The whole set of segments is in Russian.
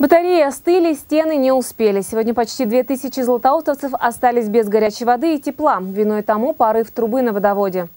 Батареи остыли, стены не успели. Сегодня почти 2000 златоустовцев остались без горячей воды и тепла. Виной тому порыв трубы на водоводе.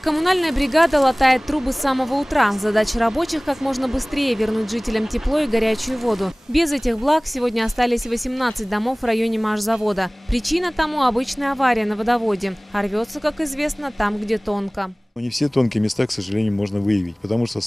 Коммунальная бригада латает трубы с самого утра. Задача рабочих – как можно быстрее вернуть жителям тепло и горячую воду. Без этих благ сегодня остались 18 домов в районе машзавода. Причина тому – обычная авария на водоводе. А рвется, как известно, там, где тонко. Не все тонкие места, к сожалению, можно выявить, потому что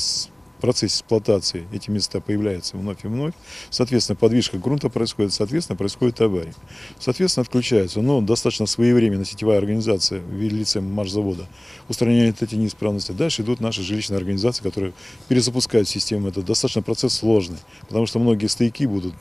процессе эксплуатации эти места появляются вновь и вновь. Соответственно, подвижка грунта происходит, соответственно, происходит авария. Соответственно, отключаются. Но достаточно своевременно сетевая организация в лице маршзавода устраняет эти неисправности. Дальше идут наши жилищные организации, которые перезапускают систему. Это достаточно процесс сложный, потому что многие стояки будут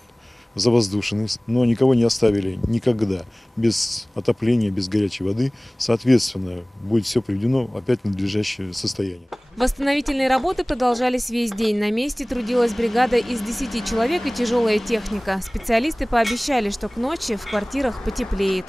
завоздушены, но никого не оставили никогда без отопления, без горячей воды. Соответственно, будет все приведено опять в надлежащее состояние. Восстановительные работы продолжались весь день. На месте трудилась бригада из 10 человек и тяжелая техника. Специалисты пообещали, что к ночи в квартирах потеплеет.